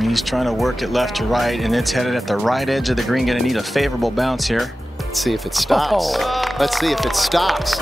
He's trying to work it left to right, and it's headed at the right edge of the green. Going to need a favorable bounce here. Let's see if it stops. Oh. Let's see if it stops.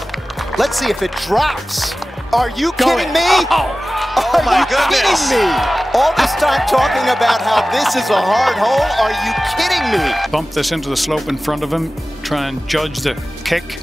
Let's see if it drops. Are you kidding me? Oh. Are oh my you goodness. kidding me? All this time talking about how this is a hard hole. Are you kidding me? Bump this into the slope in front of him. Try and judge the kick.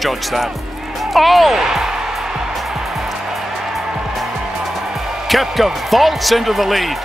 Judge that. Oh! Koepka vaults into the lead.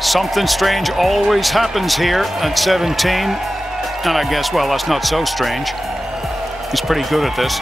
Something strange always happens here at 17. And I guess, well, that's not so strange. He's pretty good at this.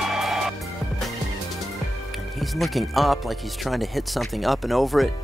He's looking up like he's trying to hit something up and over it.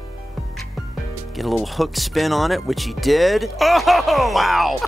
Get a little hook spin on it, which he did. Oh! Wow.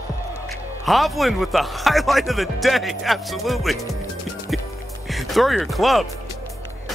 Hovland with the highlight of the day. Absolutely. Throw your club.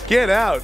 Get out.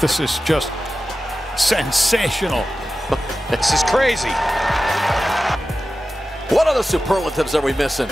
This is just sensational. This is crazy. What other superlatives are we missing?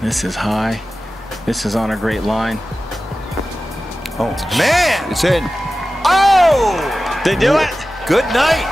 This is high. This is on a great line. Oh, man. It's in. Oh! They do it. Good night.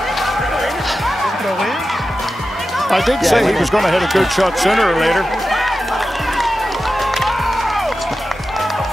I did say he was going to hit a good shot sooner or later.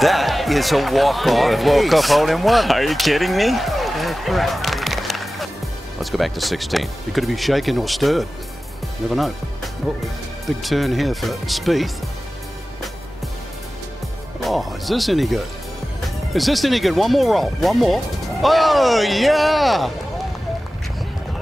That is a walk-off. Woke up hole in one. Are you kidding me? Let's go back to 16. He could be shaken or stirred. Never know. Oh, big turn here for Spieth. Oh, is this any good? Is this any good? One more roll. One more. Oh, yeah.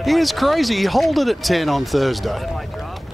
He is crazy. He held it at 10 on Thursday.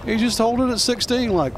He just hold it at 16 like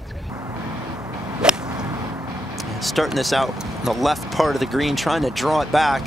Starting this out on the left part of the green, trying to draw it back.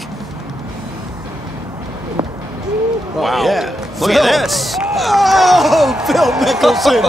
Wow. Yeah. Look Phil. at this. Oh, Phil Mickelson.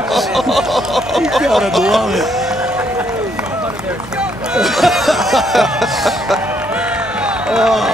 you gotta love it. oh,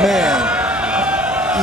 man.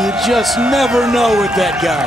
You just never know with that guy.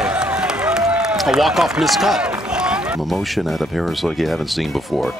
a walk-off miscut. Emotion out of Harris like you haven't seen before.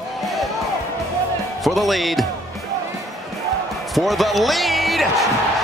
For the lead. For the lead.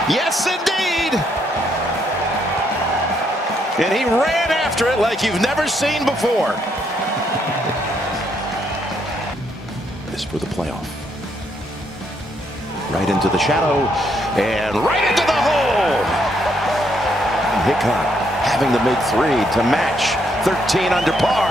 Yes, indeed. And he ran after it like you've never seen before. This for the playoff. Right into the shadow and Right into the hole. Hickok having to make three to match. 13 under par.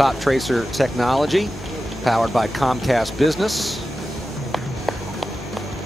Toptracer technology, powered by Comcast Business.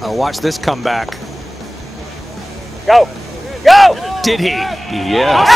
Oh, watch this comeback. Go. Go. Did he? Yes.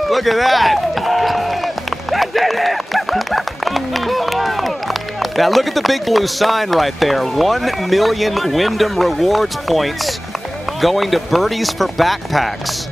Look at that. Now look at the big blue sign right there. One million Wyndham rewards points going to birdies for backpacks.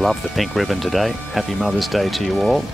Love the pink ribbon today. Happy Mother's Day to you all.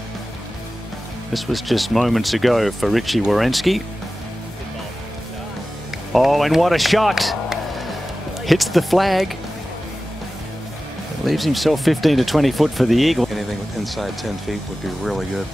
This was just moments ago for Richy Werenski. Oh, and what a shot! Hits the flag. Leaves himself 15 to 20 foot for the eagle. Anything inside 10 feet would be really good.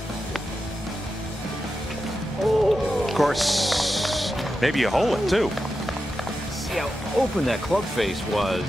Of course, maybe you hole it too. See how open that club face was.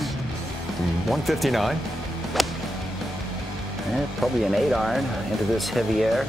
159. Eh, probably an 8 iron into this heavy air.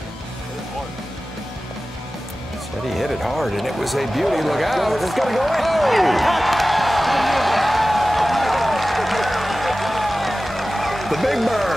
Said he hit it hard, and it was a beauty. Look out. It's to go in. The big bird.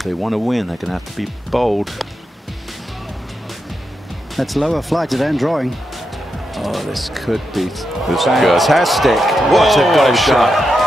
If they want to win, they're going to have to be bold. That's lower flight and drawing. Oh, this could be this fantastic. Good. What Whoa, a good shot.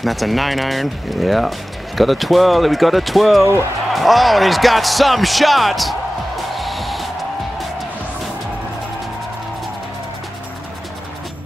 And that's a nine iron. Yeah. Got a twirl. We got a twirl. Oh, and he's got some shots.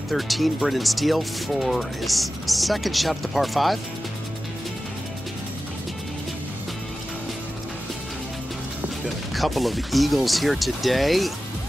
Thirteen, Brendan Steele for his second shot at the par five. Got a couple of eagles here today.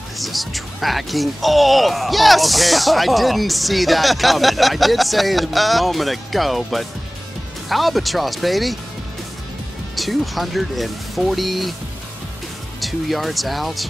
This is tracking. Oh, yes! Oh, okay, I didn't see that coming. I did say a moment ago, but albatross, baby. 242 yards out.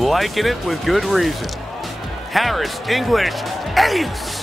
Liking it with good reason. Harris, English, ace!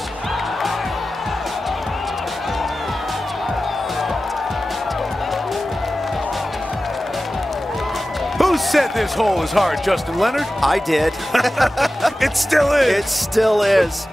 Who said this hole is hard, Justin Leonard? I did. it still is. It still is.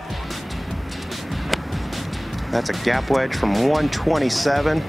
That's a gap wedge from 127.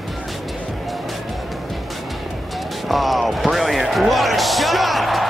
Oh, brilliant. What a shot!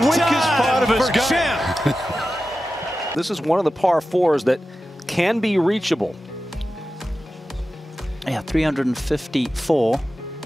The Big weakest time part of his for. Champ. This is one of the par fours that can be reachable. Yeah, 354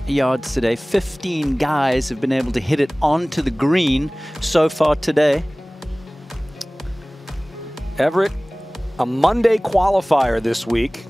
yards today. 15 guys have been able to hit it onto the green so far today. Everett, a Monday qualifier this week.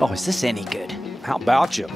Oh, is this any good? How about you?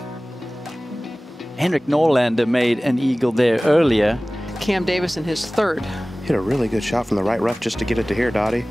Henrik Norlander made an eagle there earlier. Cam Davis in his third. Hit a really good shot from the right rough just to get it to here, Dottie.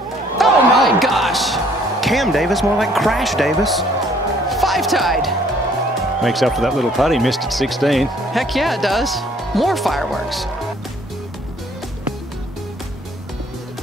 Oh my gosh! Cam Davis, more like Crash Davis. Five tied. Makes up for that little putt he missed at 16. Heck yeah, it does. More fireworks.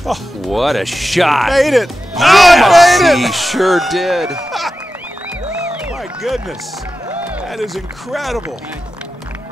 Oh. What a shot. He Made it. Yes, he made he sure did. My goodness. That is incredible.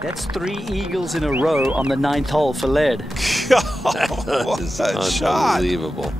That's three eagles in a row on the ninth hole for lead. what a shot. Unbelievable.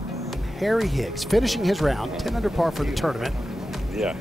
Harry Higgs finishing his round, 10 under par for the tournament. Yeah.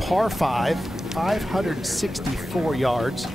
Par 5, 564 yards.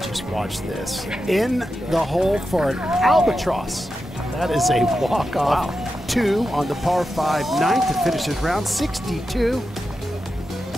Just watch this. In the hole for an albatross. That is a walk-off two on the par 5 ninth to finish his round, 62.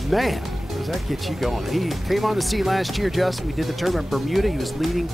Man, does that get you going? He came on the scene last year, Justin. We did the tournament in Bermuda. He was leading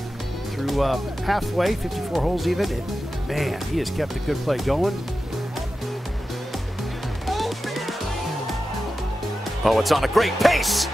through uh, halfway, 54 holes even. And man, he has kept a good play going. Oh, it's on a great pace.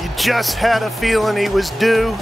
He just had a feeling he was due.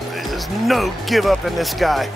There's no give up in this guy.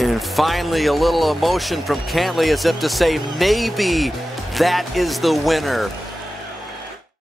And finally, a little emotion from Cantlay as if to say, maybe that is the winner.